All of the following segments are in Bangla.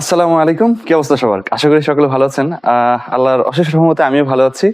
আসসালামু আলাইকুম। কি অবস্থা সবার? আশা করি সকলে ভালো আছেন। আল্লাহর অশেষ রহমতে আমিও ভালো আছি।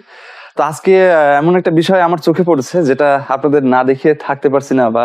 তো আজকে এমন একটা বিষয় আমার চোখে পড়েছে, যেটা আপনাদের না দেখে থাকতে পারছি না বা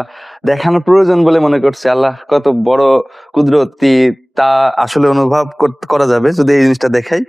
দেখানোর প্রয়োজন বলে মনে করছি। আল্লাহ কত বড় কুদরতি তা আসলে অনুভব করা যাবে যদি এই জিনিসটা দেখাই।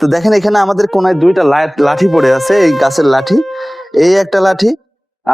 তো দেখেন এখানে আমাদের কোনায় দুইটা লাঠি পড়ে আছে, এই গাছের লাঠি। এই একটা লাঠি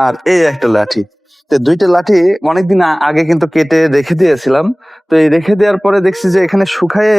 আর এই একটা লাঠি। তো দুইটা লাঠি অনেকদিন আগে কিন্তু কেটে রেখে দিয়েছিলাম। তো এই রেখে দেওয়ার পরে দেখছি যে এখানে শুকায়ে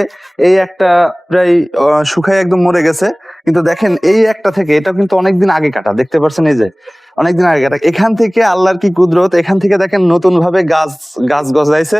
এই একটা প্রায় শুখায় শুকায় একদম মরে গেছে। কিন্তু দেখেন, এই একটা থেকে এটা কিন্তু অনেকদিন আগে কাটা, দেখতে পাচ্ছেন এই যে, অনেকদিন আগে কাটা। এখান থেকে আল্লাহর কি কুদরত? এখান থেকে দেখেন নতুন ভাবে গাছ গাছ গজাইছে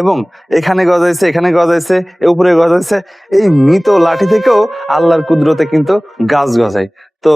এবং এখানে গজাইছে এখানে গজাইছে উপরে গজাইছে। এই মৃত লাঠি থেকেও আল্লাহর কুদরতে কিন্তু গাছ গজায়। তো,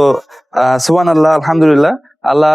আহ সুবান আল্লাহ আলহামদুলিল্লাহ, আল্লাহ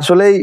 আসলেই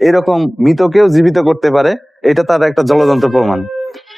এরকম মৃতকেও জীবিত করতে পারে, এটা তার একটা জলযন্ত্র প্রমাণ।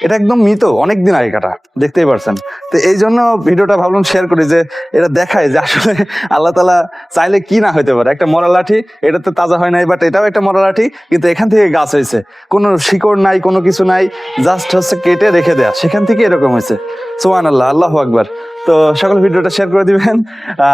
এটা একদম মৃত, অনেকদিন আগে কাটা দেখতেই পারছেন। তো এই জন্য ভিডিওটা ভাবলাম শেয়ার করি যে, এটা দেখায় যে আসলে আল্লাহ তালা চাইলে কি না হতে পারে। একটা মরা লাঠি, এটা তো তাজা হয় নাই বাট এটাও একটা মরা লাঠি, কিন্তু এখান থেকে গাছ হয়েছে। কোনো শিকড় নাই, কোনো কিছু নাই জাস্ট হচ্ছে কেটে রেখে দেয়া। সেখান থেকে এরকম হয়েছে। সোহান আল্লাহ আল্লাহ আকবার। তো সকল ভিডিওটা শেয়ার করে দিবেন।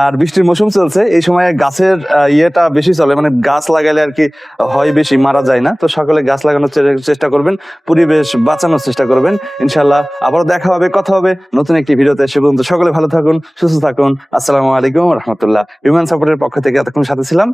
আর বৃষ্টির মৌসুম চলছে, এই সময় গাছের ইয়েটা বেশি চলে মানে গাছ লাগালে আর কি হয় বেশি, মারা যায় না। তো সকলে গাছ লাগানোর চেষ্টা করবেন, পরিবেশ বাঁচানোর চেষ্টা করবেন ইনশাল্লাহ আবারও দেখা হবে, কথা হবে নতুন একটি ভিডিওতে। সে পর্যন্ত সকলে ভালো থাকুন, সুস্থ থাকুন। আসসালামু আলাইকুম রহমতুল্লাহ। হিউম্যান সাপোর্টের পক্ষ থেকে এতক্ষণ সাথে ছিলাম।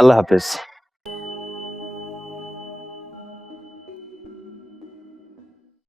আল্লাহ হাফেজ।